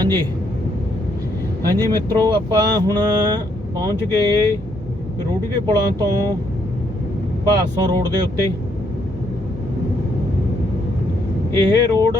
ਹਾਂਜੀ। ਹਾਂਜੀ ਮਿੱਤਰੋ, ਆਪਾਂ ਹੁਣ ਪਹੁੰਚ ਗਏ ਰੋੜੀ ਦੇ ਪੁਲਾਂ ਤੋਂ ਭਾਸੋਂ ਰੋਡ ਦੇ ਉੱਤੇ। ਇਹ ਰੋਡ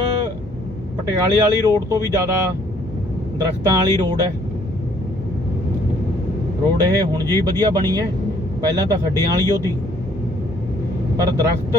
ਪਟਿਆਲੇ ਵਾਲੀ ਰੋਡ ਤੋਂ ਵੀ ਜ਼ਿਆਦਾ ਦਰਖਤਾਂ ਵਾਲੀ ਰੋਡ ਹੈ। ਰੋਡ ਇਹ ਹੁਣ ਜੀ ਵਧੀਆ ਬਣੀ ਹੈ। ਪਹਿਲਾਂ ਤਾਂ ਖੱਡੀਆਂ ਵਾਲੀ ਉਹ ਸੀ ਪਰ ਦਰਖਤ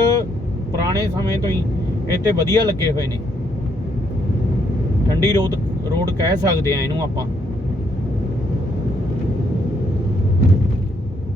ਪੁਰਾਣੇ ਸਮੇਂ ਤੋਂ ਹੀ ਇੱਥੇ ਵਧੀਆ ਲੱਗੇ ਹੋਏ ਨੇ। ਠੰਡੀ ਰੋਡ ਰੋਡ ਕਹਿ ਸਕਦੇ ਆ ਇਹਨੂੰ ਆਪਾਂ।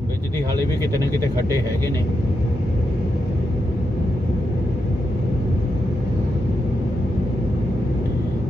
ਵਿੱਚ ਦੀ ਹਾਲੇ ਵੀ ਕਿਤੇ ਨਾ ਕਿਤੇ ਖੱਡੇ ਹੈਗੇ ਨੇ।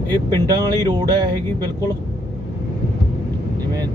ਇਹ ਪਿੰਡਾਂ ਵਾਲੀ ਰੋਡ ਹੈ ਹੈਗੀ ਬਿਲਕੁਲ। ਜਿਵੇਂ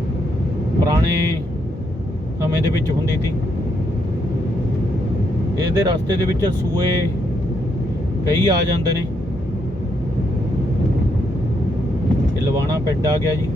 ਪੁਰਾਣੇ ਸਮੇਂ ਦੇ ਵਿੱਚ ਹੁੰਦੀ ਸੀ। ਇਹਦੇ ਰਸਤੇ ਦੇ ਵਿੱਚ ਸੂਏ ਕਈ ਆ ਜਾਂਦੇ ਨੇ। ਇਹ ਲਵਾਣਾ ਪਿੰਡ ਆ ਗਿਆ ਜੀ।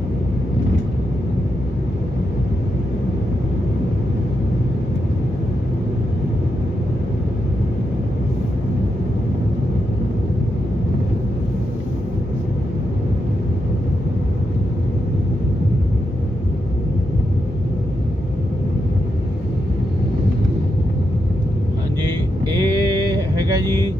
ਹਾਂਜੀ, ਇਹ ਹੈਗਾ ਜੀ,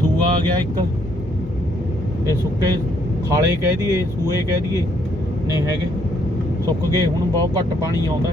ਸੂਆ ਆ ਗਿਆ ਇੱਕ। ਇਹ ਸੁੱਕੇ ਖਾਲੇ ਕਹਿ ਦਈਏ, ਸੂਏ ਕਹਿ ਦਈਏ, ਨਹੀਂ ਹੈਗੇ। ਸੁੱਕ ਗਏ, ਹੁਣ ਬਹੁਤ ਘੱਟ ਪਾਣੀ ਆਉਂਦਾ।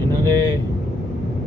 ਇਹਨਾਂ ਦੇ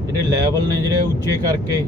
ਜਿਹੜੇ ਲੈਵਲ ਨੇ ਜਿਹੜੇ ਉੱਚੇ ਕਰਕੇ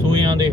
ਸੂਇਆਂ ਦੇ,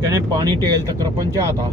ਕਹਿੰਦੇ ਪਾਣੀ ਟੇਲ ਤੱਕ ਪਹੁੰਚਾਤਾ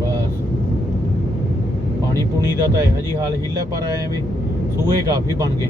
ਬਸ। ਪਾਣੀ ਪੂਣੀ ਦਾ ਤਾਂ ਇਹੋ ਜੀ ਹਾਲ ਹੀਲਾ ਪਰ ਆਏ ਵੀ ਸੂਏ ਕਾਫੀ ਬਣ ਗਏ।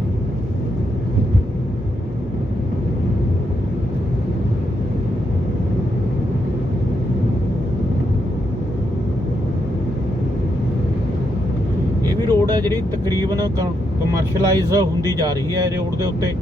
ਇਹ ਵੀ ਰੋਡ ਹੈ ਜਿਹੜੀ ਤਕਰੀਬਨ ਕਮਰਸ਼ੀਅਲਾਈਜ਼ ਹੁੰਦੀ ਜਾ ਰਹੀ ਹੈ। ਰੋਡ ਦੇ ਉੱਤੇ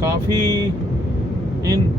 ਕਾਫੀ ਇਨ,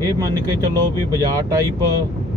ਇਹ ਮੰਨ ਕੇ ਚੱਲੋ ਵੀ ਬਾਜ਼ਾਰ ਟਾਈਪ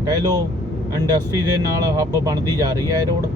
ਕਹਿ ਲੋ ਇੰਡਸਟਰੀ ਦੇ ਨਾਲ ਹੱਬ ਬਣਦੀ ਜਾ ਰਹੀ ਹੈ ਇਹ ਰੋਡ।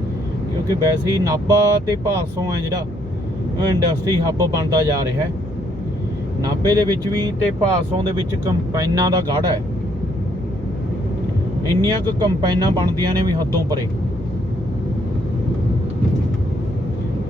ਕਿਉਂਕਿ ਵੈਸੇ ਹੀ ਨਾਭਾ ਤੇ ਭਾਸੋਂ ਹੈ ਜਿਹੜਾ, ਉਹ ਇੰਡਸਟਰੀ ਹੱਬ ਬਣਦਾ ਜਾ ਰਿਹਾ ਹੈ। ਨਾਭੇ ਦੇ ਵਿੱਚ ਵੀ ਤੇ ਭਾਸੋਂ ਦੇ ਵਿੱਚ ਕੰਪਾਈਨਾਂ ਦਾ ਗੜ ਹੈ। ਇੰਨੀਆਂ ਕੁ ਕੰਪਾਈਨਾਂ ਬਣਦੀਆਂ ਨੇ ਵੀ ਹੱਦੋਂ ਪਰੇ।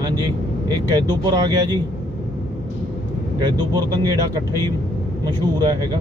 ਹਾਂਜੀ, ਇਹ ਕੈਦੂਪੁਰ ਆ ਗਿਆ ਜੀ। ਕੈਦੂਪੁਰ ਤੰਗੇੜਾ ਇਕੱਠਾ ਹੀ ਮਸ਼ਹੂਰ ਹੈ ਹੈਗਾ।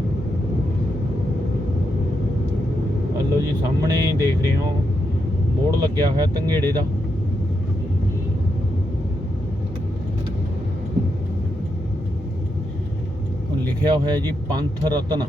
ਹਲੋ ਜੀ, ਸਾਹਮਣੇ ਦੇਖ ਰਹੇ ਹੋ, ਬੋਰਡ ਲੱਗਿਆ ਹੋਇਆ ਤੰਗੇੜੇ ਦਾ। ਲਿਖਿਆ ਹੋਇਆ ਜੀ ਪੰਥ ਰਤਨ।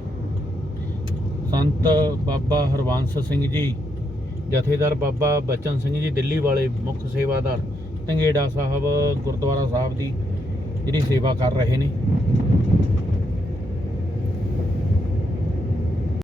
ਸੰਤ ਬਾਬਾ ਹਰਵੰਸ ਸਿੰਘ ਜੀ, ਜਥੇਦਾਰ ਬਾਬਾ ਬਚਨ ਸਿੰਘ ਜੀ, ਦਿੱਲੀ ਵਾਲੇ ਮੁੱਖ ਸੇਵਾਦਾਰ ਤੰਗੇੜਾ ਸਾਹਿਬ, ਗੁਰਦੁਆਰਾ ਸਾਹਿਬ ਦੀ ਜਿਹੜੀ ਸੇਵਾ ਕਰ ਰਹੇ ਨੇ।